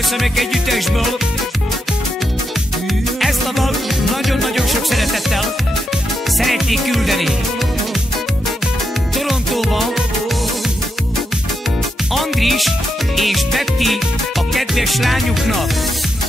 Aranyszömek együttesből. Ezt a dal nagyon-nagyon sok szeretettel szeretnék küldeni. Torontóban Andris és Betty a kedves lányuknak,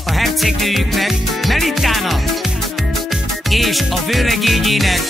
a hercegnőjüknek, Melittának és a vőlegényének,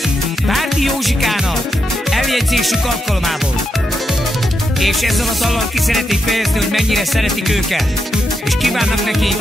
Párti Józsikának eljegyzésük alkalmából. És ezzel a dallal ki szeretnék fejezni, hogy mennyire szeretik őket. És kívánnak neki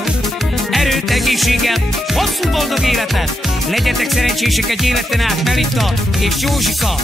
erőt, egészséget, hosszú boldog életet. Legyetek szerencsések egy életen át, Melita és Józsika.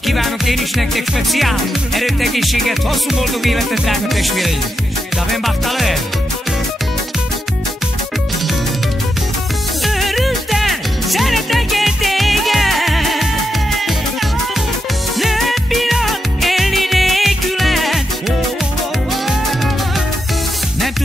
Kívánok én is nektek speciál erőt, egészséget, hosszú boldog életet, drága testvéreim. Davem Bachtale!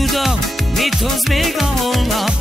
Tudom, mit hoz még a holnap.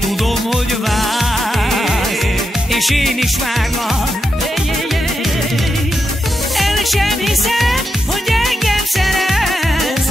Tudom, hogy vársz És én is várlak. El sem hiszem, hogy engem szeretsz.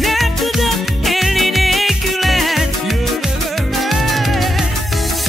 Nem tudok élni nélküled.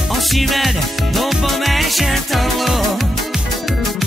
A szíved dobban esett alól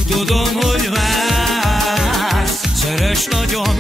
Tudom, hogy vársz Szörös nagyon.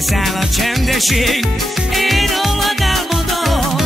Leszáll a csendesség Én rólad álmodom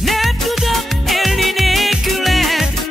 Nem tudok élni nélküled.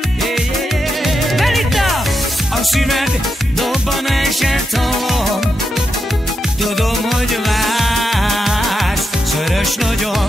Melita! A szíved dobban esett alól Tudom, hogy vársz Szörös nagyon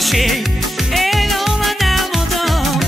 csendesség Én hólad álmodom,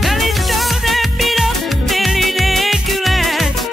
Melita, nem bírok élni nélküled.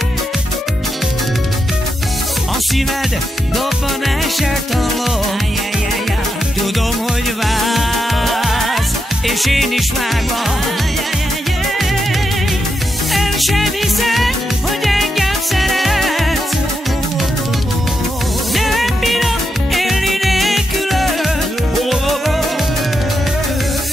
A szíved dobban esett alól Ajjajjajjaj. Tudom, hogy vársz És én is várlak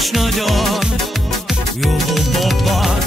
Szeres nagyon Jó, bobban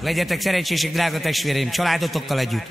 Legyetek szerencsések, drága testvéreim, családotokkal együtt.